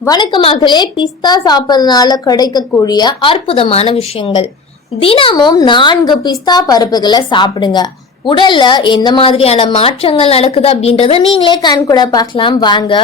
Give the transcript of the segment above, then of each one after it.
வணக்க மகளே பிஸ்தா சாப்பிட்றதுனால கிடைக்கக்கூடிய அற்புதமான விஷயங்கள். தினமும் நான்கு பிஸ்தா பருப்புகளை சாப்பிடுங்க. உடல்ல எந்த மாதிரியான மாற்றங்கள் நடக்குது அப்படின்றத நீங்களே கண் கூட பார்க்கலாம். வாங்க.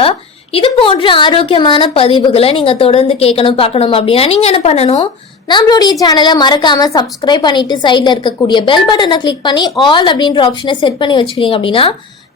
இது போன்ற ஆரோக்கியமான பதிவுகளை நீங்க தொடர்ந்து கேட்கணும் பார்க்கணும் அப்படின்னா நீங்க என்ன பண்ணணும்? நம்மளுடைய சேனலை மறக்காம சப்ஸ்கிரைப் பண்ணிட்டு சைட்ல இருக்கக்கூடிய பெல் பட்டனை கிளிக் பண்ணி ஆல் அப்படின்ற ஆப்ஷனை செட் பண்ணி வச்சுக்கிறீங்க அப்படின்னா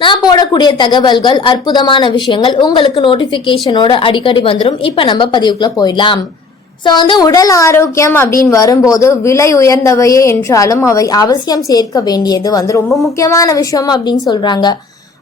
நான் போடக்கூடிய தகவல்கள் அற்புதமான விஷயங்கள் உங்களுக்கு நோட்டிஃபிகேஷனோட அடிக்கடி வந்துடும் இப்போ நம்ம பதிவுக்குள்ள போயிடலாம். ஸோ வந்து உடல் ஆரோக்கியம் அப்படின்னு வரும்போது விலை உயர்ந்தவையே என்றாலும் அவை அவசியம் சேர்க்க வேண்டியது வந்து ரொம்ப முக்கியமான விஷயம் அப்படின்னு சொல்றாங்க.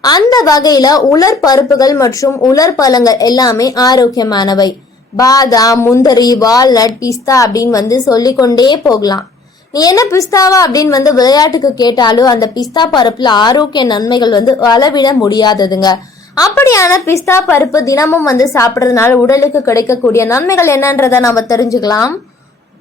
அந்த வகையில உலர் பருப்புகள் மற்றும் உலர் பழங்கள் எல்லாமே ஆரோக்கியமானவை. பாதாம் முந்தரி வால்நட் பிஸ்தா அப்படின்னு வந்து சொல்லிக்கொண்டே போகலாம். நீ என்ன பிஸ்தாவா அப்படின்னு வந்து விளையாட்டுக்கு கேட்டாலும் அந்த பிஸ்தா பருப்புல ஆரோக்கிய நன்மைகள் வந்து அளவிட முடியாததுங்க. அப்படியான பிஸ்தா பருப்பு தினமும் வந்து சாப்பிட்றதுனால உடலுக்கு கிடைக்கக்கூடிய நன்மைகள் என்னன்றதை நம்ம தெரிஞ்சுக்கலாம்.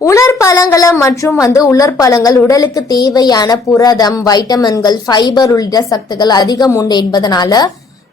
உலர் பழங்களை மற்றும் வந்து உலர் பழங்கள் உடலுக்கு தேவையான புரதம் வைட்டமின்கள் ஃபைபர் உள்ளிட்ட சத்துக்கள் அதிகம் உண்டு என்பதனால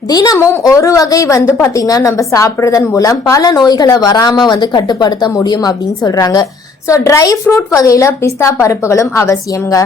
தினமும் ஒரு வகை வந்து பார்த்தீங்கன்னா நம்ம சாப்பிட்றதன் மூலம் பல நோய்களை வராமல் வந்து கட்டுப்படுத்த முடியும் அப்படின்னு சொல்கிறாங்க ஸோ ட்ரை ஃப்ரூட் வகையில் பிஸ்தா பருப்புகளும் அவசியம்ங்க.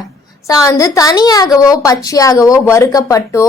ஸோ வந்து தனியாகவோ பச்சையாகவோ வறுக்கப்பட்டோ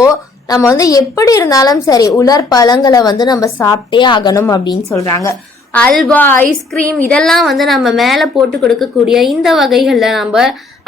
நம்ம வந்து எப்படி இருந்தாலும் சரி உலர் பழங்களை வந்து நம்ம சாப்பிட்டே ஆகணும் அப்படின்னு சொல்கிறாங்க அல்வா ஐஸ்கிரீம் இதெல்லாம் வந்து நம்ம மேலே போட்டு கொடுக்கக்கூடிய இந்த வகைகளில் நம்ம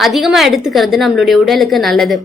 அதிகமாக எடுத்துக்கிறது நம்மளுடைய உடலுக்கு நல்லது.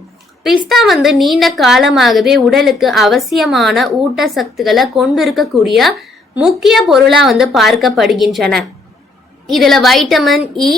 பிஸ்தா வந்து நீண்ட காலமாகவே உடலுக்கு அவசியமான ஊட்டச்சத்துக்களை கொண்டிருக்கக்கூடிய முக்கிய பொருளாக வந்து பார்க்கப்படுகின்றன. இதில் vitamin E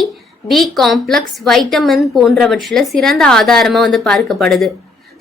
B complex vitamin போன்றவற்றில் சிறந்த ஆதாரமாக வந்து பார்க்கப்படுது.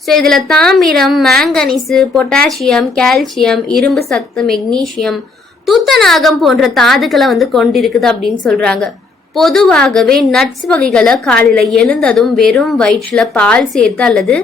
ஸோ இதில் தாமிரம் மேங்கனீஸு பொட்டாசியம் கால்சியம் இரும்பு சத்து மெக்னீசியம் துத்தநாகம் போன்ற தாதுக்களை வந்து கொண்டிருக்குது அப்படின்னு சொல்கிறாங்க பொதுவாகவே நட்ஸ் வகைகளை காலையில் எழுந்ததும் வெறும் வயிற்றில் பால் சேர்த்து அல்லது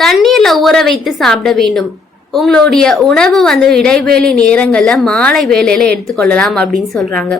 தண்ணீரில் ஊற வைத்து சாப்பிட வேண்டும். உங்களுடைய உணவு வந்து இடைவேளை நேரங்களில் மாலை வேலையில் எடுத்துக்கொள்ளலாம் அப்படின்னு சொல்கிறாங்க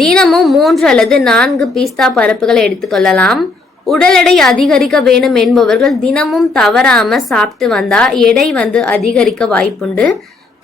தினமும் மூன்று அல்லது நான்கு பீஸ்தா பருப்புகளை எடுத்துக்கொள்ளலாம். உடல் எடை அதிகரிக்க வேணும் என்பவர்கள் தினமும் தவறாம சாப்பிட்டு வந்தா எடை வந்து அதிகரிக்க வாய்ப்புண்டு.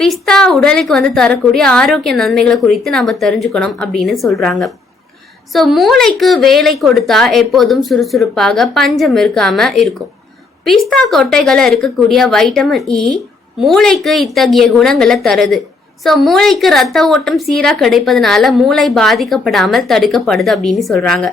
பிஸ்தா உடலுக்கு வந்து தரக்கூடிய ஆரோக்கிய நன்மைகளை குறித்து நம்ம தெரிஞ்சுக்கணும் அப்படின்னு சொல்றாங்க. ஸோ மூளைக்கு வேலை கொடுத்தா எப்போதும் சுறுசுறுப்பாக பஞ்சம் இருக்காம இருக்கும். பிஸ்தா கொட்டைகளில் இருக்கக்கூடிய வைட்டமின் இ e மூளைக்கு இத்தகைய குணங்களை தருது. ஸோ மூளைக்கு ரத்த ஓட்டம் சீராக கிடைப்பதனால மூளை பாதிக்கப்படாமல் தடுக்கப்படுது அப்படின்னு சொல்கிறாங்க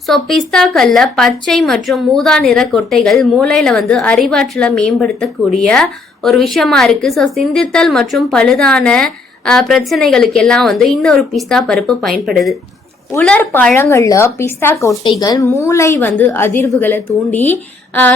ஸோ பிஸ்தாக்கல்ல பச்சை மற்றும் மூதா நிற கொட்டைகள் மூளையில் வந்து அறிவாற்றலை மேம்படுத்தக்கூடிய ஒரு விஷயமா இருக்குது ஸோ சிந்தித்தல் மற்றும் பழுதான அஹ், பிரச்சனைகளுக்கு எல்லாம் வந்து இந்த ஒரு பிஸ்தா பருப்பு பயன்படுது. உலர் பழங்களில் பிஸ்தா கொட்டைகள் மூளை வந்து அதிர்வுகளை தூண்டி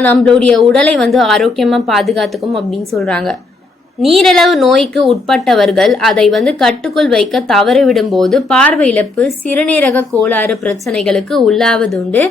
நம்மளுடைய உடலை வந்து ஆரோக்கியமாக பாதுகாத்துக்கும் அப்படின்னு சொல்கிறாங்க நீரிழவு நோய்க்கு உட்பட்டவர்கள் அதை வந்து கட்டுக்குள் வைக்க தவறிவிடும்போது பார்வை இழப்பு சிறுநீரக கோளாறு பிரச்சனைகளுக்கு உள்ளாவதுண்டு.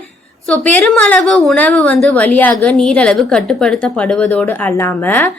ஸோ பெருமளவு உணவு வந்து வழியாக நீரளவு கட்டுப்படுத்தப்படுவதோடு அல்லாமல்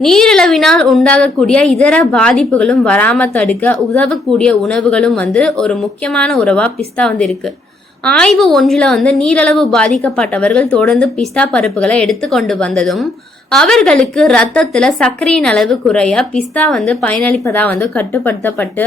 நீரிழவினால் உண்டாகக்கூடிய இதர பாதிப்புகளும் வராமல் தடுக்க உதவக்கூடிய உணவுகளும் வந்து ஒரு முக்கியமான உறவாக பிஸ்தா வந்து இருக்குது ஆய்வு ஒன்றில் வந்து நீரளவு பாதிக்கப்பட்டவர்கள் தொடர்ந்து பிஸ்தா பருப்புகளை எடுத்துக்கொண்டு வந்ததும் அவர்களுக்கு ரத்தத்தில் சர்க்கரையின் அளவு குறைய பிஸ்தா வந்து பயனளிப்பதாக வந்து கட்டுப்படுத்தப்பட்டு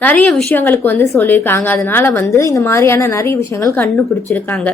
நிறைய விஷயங்களுக்கு வந்து சொல்லியிருக்காங்க. அதனால வந்து இந்த மாதிரியான நிறைய விஷயங்கள் கண்டுபிடிச்சிருக்காங்க.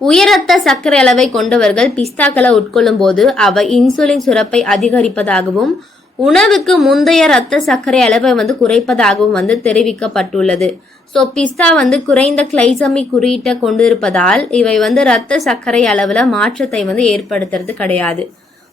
உயரத்த சர்க்கரை அளவை கொண்டவர்கள் பிஸ்தாக்களை உட்கொள்ளும் போது அவை இன்சுலின் சுரப்பை அதிகரிப்பதாகவும் உணவுக்கு முந்தைய ரத்த சர்க்கரை அளவை வந்து குறைப்பதாகவும் வந்து தெரிவிக்கப்பட்டுள்ளது. ஸோ பிஸ்தா வந்து குறைந்த கிளைசமி குறியீட்டை கொண்டிருப்பதால் இவை வந்து இரத்த சர்க்கரை அளவில் மாற்றத்தை வந்து ஏற்படுத்துறது கிடையாது.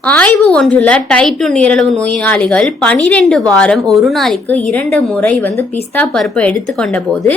ஆய்வு ஒன்றில் டைட்டு டூ நீரிழிவு நோயாளிகள் பனிரெண்டு வாரம் ஒரு நாளைக்கு இரண்டு முறை வந்து பிஸ்தா பருப்பை எடுத்துக்கொண்ட போது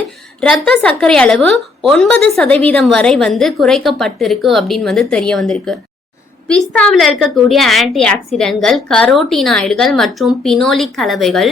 இரத்த சர்க்கரை அளவு ஒன்பது சதவீதம் வரை வந்து குறைக்கப்பட்டிருக்கு அப்படின்னு வந்து தெரிய வந்திருக்கு. பிஸ்தாவில் இருக்கக்கூடிய ஆன்டி ஆக்சிடென்ட்கள் கரோட்டினாய்டுகள் மற்றும் பினோலிக் கலவைகள்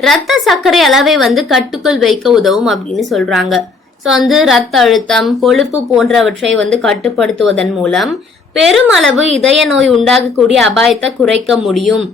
இரத்த சர்க்கரை அளவை வந்து கட்டுக்குள் வைக்க உதவும் அப்படின்னு சொல்றாங்க. ஸோ வந்து ரத்த அழுத்தம் கொழுப்பு போன்றவற்றை வந்து கட்டுப்படுத்துவதன் மூலம் பெருமளவு இதய நோய் உண்டாகக்கூடிய அபாயத்தை குறைக்க முடியும்.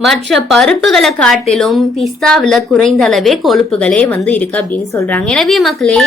மற்ற பருப்புகளை காட்டிலும் பிஸ்தாவில் குறைந்த அளவே கொழுப்புகளே வந்து இருக்கு அப்படின்னு சொல்றாங்க. எனவே மக்களே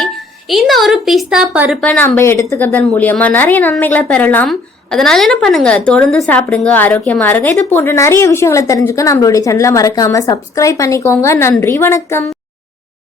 இந்த ஒரு பிஸ்தா பருப்பை நம்ம எடுத்துக்கிறதன் மூலியமா நிறைய நன்மைகளை பெறலாம். அதனால என்ன பண்ணுங்க? தொடர்ந்து சாப்பிடுங்க ஆரோக்கியமா இருங்க. இது போன்ற நிறைய விஷயங்களை தெரிஞ்சுக்க நம்மளுடைய சேனலை மறக்காம சப்ஸ்கிரைப் பண்ணிக்கோங்க. நன்றி வணக்கம்.